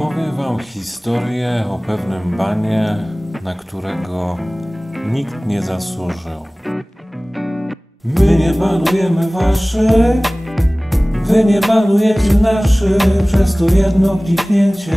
Opowiem wam historię o pewnym banie, na którego nikt nie zasłużył. My nie banujemy waszych, wy nie banujecie naszych, przez to jedno kliknięcie.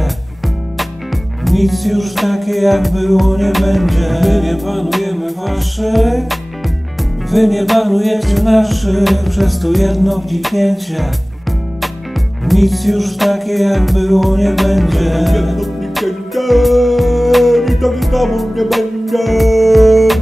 Nic już takie jak było nie będzie. My nie banujemy waszych, wy nie banujecie naszych, przez to jedno kliknięcie. Nic już takie jak było nie będzie. I takie samo nie będzie,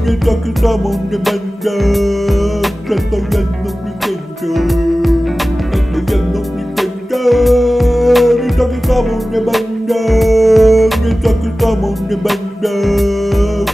nie takie samo nie będzie, przez to jedno kliknięcie. Jakby jedno kliknięcie i takie samo nie będzie, nie takie samo nie będzie,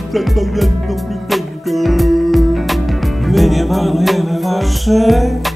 przez to jedno kliknięcie. My nie banujemy waszych,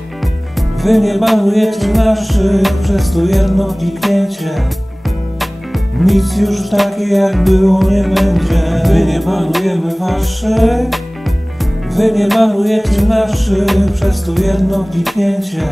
wy nie banujecie naszych, przez to jedno kliknięcie. Nic już takie jak było nie będzie. My nie banujemy waszych, wy nie banujecie naszych, przez to jedno kliknięcie.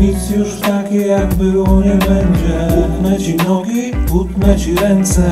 Nic już takie jak było nie będzie. Utnę ci nogi, utnę ci ręce,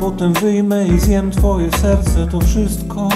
potem wyjmę i zjem twoje serce. To wszystko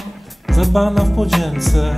zabana w podzięce.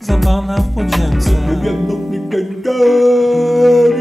Zabana w podzięce. Jedno kliknięcie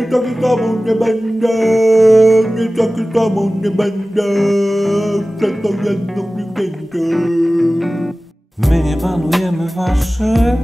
i takie samo nie będzie, nie takie samo nie będzie, przez to jedno kliknięcie. My nie banujemy waszych,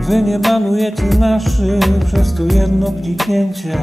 wy nie banujecie naszych, przez to jedno kliknięcie.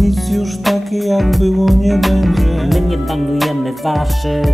Nic już takie jak było nie będzie. My nie banujemy waszych,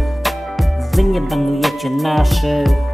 wy nie banujecie naszych.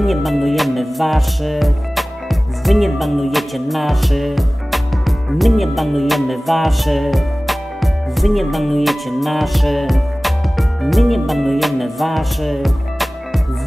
My nie banujemy waszych, wy nie banujecie naszych. My nie banujemy waszych, wy nie banujecie naszych. My nie banujemy waszych,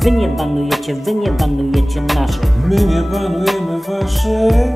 wy nie banujecie, wy nie banujecie naszych. My nie banujemy waszych,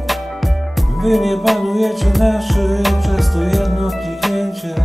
wy nie banujecie naszych, przez to jedno kliknięcie.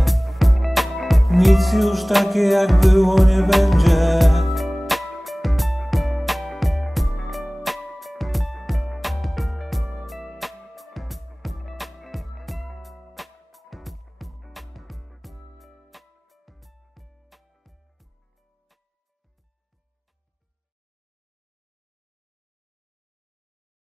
Nic już takie jak było nie będzie.